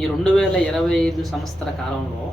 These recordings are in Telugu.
ఈ రెండు వేల ఇరవై ఐదు సంవత్సర కాలంలో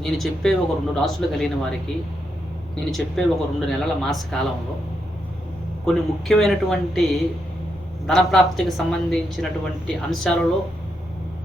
నేను చెప్పే ఒక రెండు రాసులు కలిగిన వారికి నేను చెప్పే ఒక రెండు నెలల మాస కాలంలో కొన్ని ముఖ్యమైనటువంటి ధనప్రాప్తికి సంబంధించినటువంటి అంశాలలో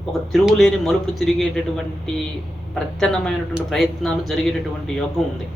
ఒక తిరుగులేని మలుపు తిరిగేటటువంటి ప్రత్యన్నమైనటువంటి ప్రయత్నాలు జరిగేటటువంటి యోగం ఉంది.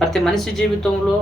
ప్రతి మనిషి జీవితంలో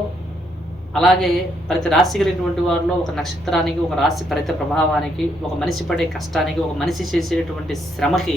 అలాగే ప్రతి రాశి కలిగినటువంటి వారిలో ఒక నక్షత్రానికి ఒక రాశి ఫలిత ప్రభావానికి ఒక మనిషి పడే కష్టానికి ఒక మనిషి చేసేటటువంటి శ్రమకి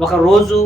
ఒక రోజు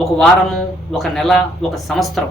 ఒక వారము ఒక నెల ఒక సంవత్సరం.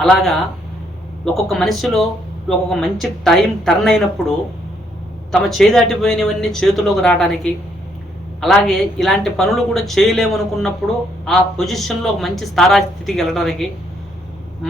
అలాగా ఒక్కొక్క మనిషిలో ఒక్కొక్క మంచి టైం టర్న్ అయినప్పుడు తమ చేదాటిపోయినవన్నీ చేతిలోకి రావడానికి అలాగే ఇలాంటి పనులు కూడా చేయలేమనుకున్నప్పుడు ఆ పొజిషన్లో ఒక మంచి స్థారాస్థితికి వెళ్ళడానికి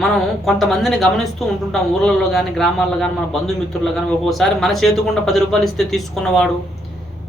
మనం కొంతమందిని గమనిస్తూ ఉంటుంటాం. ఊర్లలో కానీ గ్రామాల్లో కానీ మన బంధుమిత్రులు కానీ ఒక్కోసారి మన చేతుకుండా పది రూపాయలు ఇస్తే తీసుకున్నవాడు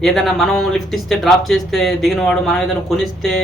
ఏదైనా మనం లిఫ్ట్ ఇస్తే డ్రాప్ చేస్తే దిగినవాడు మనం ఏదైనా కొనిస్తే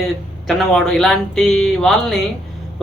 తిన్నవాడు ఇలాంటి వాళ్ళని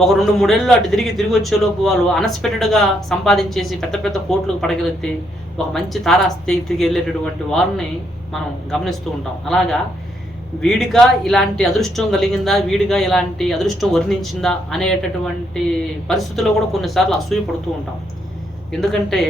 ఒక రెండు మూడేళ్ళు అటు తిరిగి తిరిగి వచ్చేలోపు వాళ్ళు అన్ఎక్స్పెక్టెడ్గా సంపాదించేసి పెద్ద పెద్ద కోట్లకు పడగలిగితే ఒక మంచి తారాస్థితికి వెళ్ళేటటువంటి వారిని మనం గమనిస్తూ ఉంటాం. అలాగా వీడిగా ఇలాంటి అదృష్టం కలిగిందా? వీడిగా ఇలాంటి అదృష్టం వర్ణించిందా? అనేటటువంటి పరిస్థితుల్లో కూడా కొన్నిసార్లు అసూయ పడుతూ ఉంటాం. ఎందుకంటే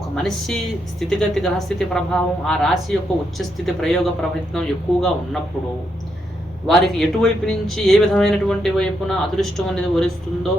ఒక మనిషి స్థితిగతి గ్రహస్థితి ప్రభావం ఆ రాశి యొక్క ఉచ్చస్థితి ప్రయోగ ప్రయత్నం ఎక్కువగా ఉన్నప్పుడు వారికి ఎటువైపు నుంచి ఏ విధమైనటువంటి వైపున అదృష్టం అనేది వరిస్తుందో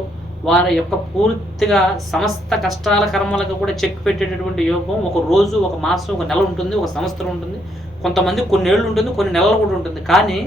వారి యొక్క పూర్తిగా సమస్త కష్టాల కర్మలకు కూడా చెక్ పెట్టేటటువంటి యోగం ఒక రోజు ఒక మాసం ఒక నెల ఉంటుంది ఒక సంవత్సరం ఉంటుంది. కొంతమంది కొన్ని ఏళ్ళు ఉంటుంది కొన్ని నెలలు కూడా ఉంటుంది. కానీ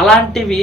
అలాంటివి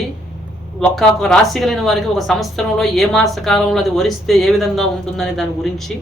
ఒక్కొక్క రాశి కలిగిన వారికి ఒక సంవత్సరంలో ఏ మాస కాలంలో అది వరిస్తే ఏ విధంగా ఉంటుందనే దాని గురించి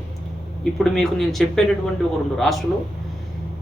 ఇప్పుడు మీకు నేను చెప్పేటటువంటి ఒక రెండు రాశులు.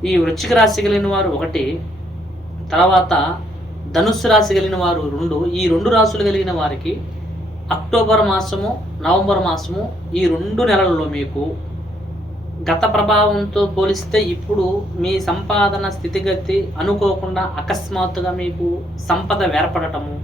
ఈ వృచ్చిక రాశి కలిగిన వారు ఒకటి తర్వాత ధనుస్సు రాశి కలిగిన వారు రెండు. ఈ రెండు రాశులు కలిగిన వారికి అక్టోబర్ మాసము నవంబర్ మాసము ఈ రెండు నెలల్లో మీకు గత ప్రభావంతో పోలిస్తే ఇప్పుడు మీ సంపాదన స్థితిగతి అనుకోకుండా అకస్మాత్తుగా మీకు సంపద ఏర్పడటము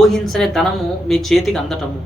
ఊహించని ధనము మీ చేతికి అందటము.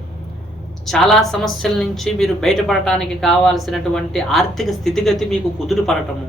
చాలా సమస్యల నుంచి మీరు బయటపడటానికి కావాల్సినటువంటి ఆర్థిక స్థితిగతి మీకు కుదురుపడటము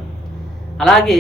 అలాగే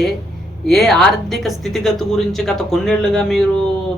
ఏ ఆర్థిక స్థితిగతి గురించి గత కొన్నేళ్ళుగా మీరు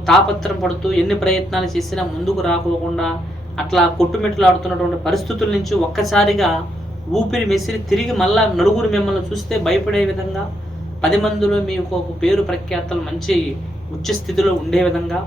తాపత్రం పడుతూ ఎన్ని ప్రయత్నాలు చేసినా ముందుకు రాకోకుండా అట్లా కొట్టుమిట్లాడుతున్నటువంటి పరిస్థితుల నుంచి ఒక్కసారిగా ఊపిరి మెసిరి తిరిగి మళ్ళా నలుగురు మిమ్మల్ని చూస్తే భయపడే విధంగా పది మందిలో మీకు ఒక పేరు ప్రఖ్యాతలు మంచి ఉచ్చ స్థితిలో ఉండే విధంగా.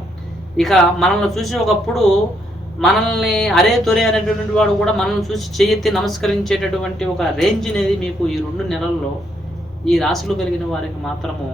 ఇక మనల్ని చూసి ఒకప్పుడు మనల్ని అరే తొరే అనేటటువంటి వాడు కూడా మనల్ని చూసి చేయెత్తి నమస్కరించేటటువంటి ఒక రేంజ్ అనేది మీకు ఈ రెండు నెలల్లో ఈ రాశులు కలిగిన వారికి మాత్రము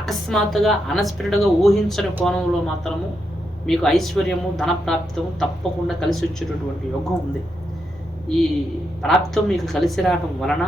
అకస్మాత్తుగా అన్ఎక్స్పెక్టెడ్గా ఊహించని కోణంలో మాత్రము మీకు ఐశ్వర్యము ధనప్రాప్తము తప్పకుండా కలిసి వచ్చేటటువంటి యోగం ఉంది. ఈ ప్రాప్తం మీకు కలిసి రావడం వలన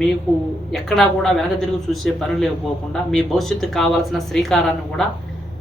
మీకు ఎక్కడా కూడా వెనక తిరిగి చూసే పని లేకపోకుండా మీ భవిష్యత్తు కావాల్సిన శ్రీకారాన్ని కూడా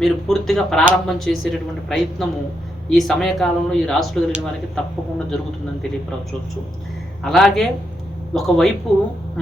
మీరు పూర్తిగా ప్రారంభం చేసేటటువంటి ప్రయత్నము ఈ సమయకాలంలో ఈ రాశులు కలిగిన వారికి తప్పకుండా జరుగుతుందని తెలియపరచవచ్చు. అలాగే ఒకవైపు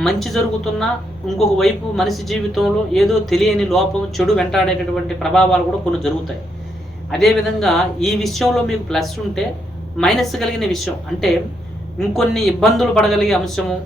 మంచి జరుగుతున్నా ఇంకొక వైపు మనిషి జీవితంలో ఏదో తెలియని లోపం చెడు వెంటాడేటటువంటి ప్రభావాలు కూడా కొన్ని జరుగుతాయి. అదేవిధంగా ఈ విషయంలో మీకు ప్లస్ ఉంటే మైనస్ కలిగిన విషయం అంటే ఇంకొన్ని ఇబ్బందులు పడగలిగే అంశము.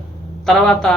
తర్వాత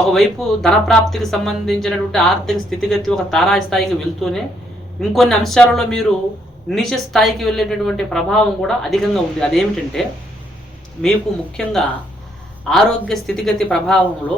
ఒకవైపు ధనప్రాప్తికి సంబంధించినటువంటి ఆర్థిక స్థితిగతి ఒక తారా స్థాయికి వెళ్తూనే ఇంకొన్ని అంశాలలో మీరు నిజ స్థాయికి వెళ్ళేటటువంటి ప్రభావం కూడా అధికంగా ఉంది. అదేమిటంటే మీకు ముఖ్యంగా ఆరోగ్య స్థితిగతి ప్రభావంలో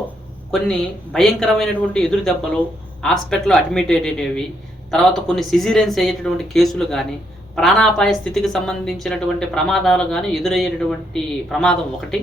కొన్ని భయంకరమైనటువంటి ఎదురు దెబ్బలు హాస్పిటల్లో అడ్మిట్ అయ్యేటివి తర్వాత కొన్ని సిజిరెన్స్ అయ్యేటటువంటి కేసులు కానీ ప్రాణాపాయ స్థితికి సంబంధించినటువంటి ప్రమాదాలు కానీ ఎదురయ్యేటటువంటి ప్రమాదం ఒకటి.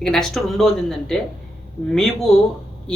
ఇక నెక్స్ట్ రెండోది ఏంటంటే మీకు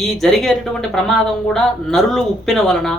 ఈ జరిగేటటువంటి ప్రమాదం కూడా నరులు ఉప్పిన వలన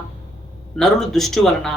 నరులు దృష్టి వలన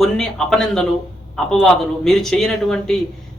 కొన్ని అపనిందలు అపవాదులు మీరు చేయనటువంటి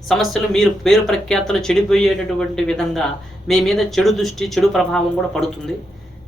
సమస్యలు మీరు పేరు ప్రఖ్యాతలు చెడిపోయేటటువంటి విధంగా మీ మీద చెడు దృష్టి చెడు ప్రభావం కూడా పడుతుంది.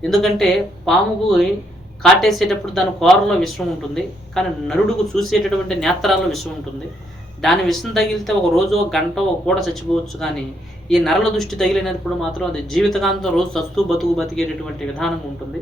ఎందుకంటే పాముకు కాటేసేటప్పుడు దాని కోరలో విషం ఉంటుంది. కానీ నరుడుకు చూసేటటువంటి నేత్రాల్లో విషం ఉంటుంది. దాని విషం తగిలితే ఒక రోజు ఒక గంట ఒక పూట చచ్చిపోవచ్చు. కానీ ఈ నరల దృష్టి తగిలినప్పుడు మాత్రం అది జీవితకాంతం రోజు సస్తూ బతుకు బతికేటటువంటి విధానం ఉంటుంది.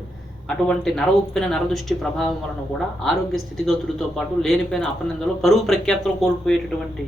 అటువంటి నర ఉప్పిన నరదృష్టి ప్రభావం వలన కూడా ఆరోగ్య స్థితిగతులతో పాటు లేనిపోయిన అపనిందలు పరువు ప్రఖ్యాతులు కోల్పోయేటటువంటి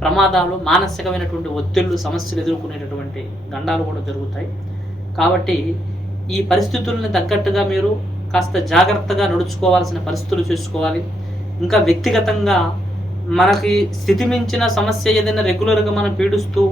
ప్రమాదాలు మానసికమైనటువంటి ఒత్తిళ్ళు సమస్యలు ఎదుర్కొనేటటువంటి గండాలు కూడా జరుగుతాయి. కాబట్టి ఈ పరిస్థితుల్ని తగ్గట్టుగా మీరు కాస్త జాగ్రత్తగా నడుచుకోవాల్సిన పరిస్థితులు చూసుకోవాలి. ఇంకా వ్యక్తిగతంగా మనకి స్థితి మించిన సమస్య ఏదైనా రెగ్యులర్గా మనం పీడిస్తూ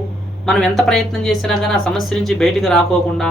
మనం ఎంత ప్రయత్నం చేసినా కానీ ఆ సమస్య నుంచి బయటికి రాకోకుండా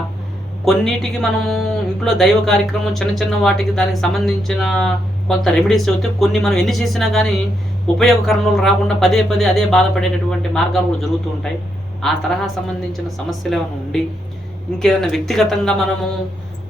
కొన్నిటికి మనము ఇంట్లో దైవ కార్యక్రమం చిన్న చిన్న వాటికి దానికి సంబంధించిన కొంత రెమెడీస్ అయితే కొన్ని మనం ఎన్ని చేసినా కానీ ఉపయోగకరణలు రాకుండా పదే పదే అదే బాధపడేటటువంటి మార్గాలు కూడా జరుగుతూ ఉంటాయి. ఆ తరహా సంబంధించిన సమస్యలు ఏమైనా ఉండి ఇంకేదైనా వ్యక్తిగతంగా మనము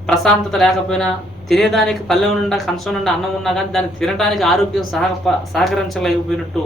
ప్రశాంతత లేకపోయినా తినేదానికి పల్లెం నుండా కంచం నిండా అన్నం ఉన్నా కానీ దాన్ని తినడానికి ఆరోగ్యం సహ సహకరించలేకపోయినట్టు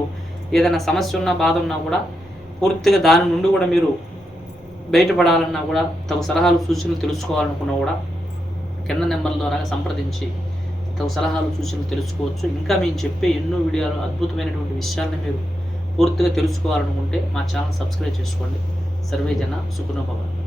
ఏదైనా సమస్య ఉన్నా బాధ ఉన్నా కూడా పూర్తిగా దాని నుండి కూడా మీరు బయటపడాలన్నా కూడా తగు సలహాలు సూచనలు తెలుసుకోవాలనుకున్నా కూడా కింద నెంబర్ల ద్వారా సంప్రదించి తగు సలహాలు సూచనలు తెలుసుకోవచ్చు. ఇంకా మేము చెప్పే ఎన్నో వీడియోలు అద్భుతమైనటువంటి విషయాల్ని మీరు పూర్తిగా తెలుసుకోవాలనుకుంటే మా ఛానల్ సబ్స్క్రైబ్ చేసుకోండి. సర్వే జన సుఖనోభవన్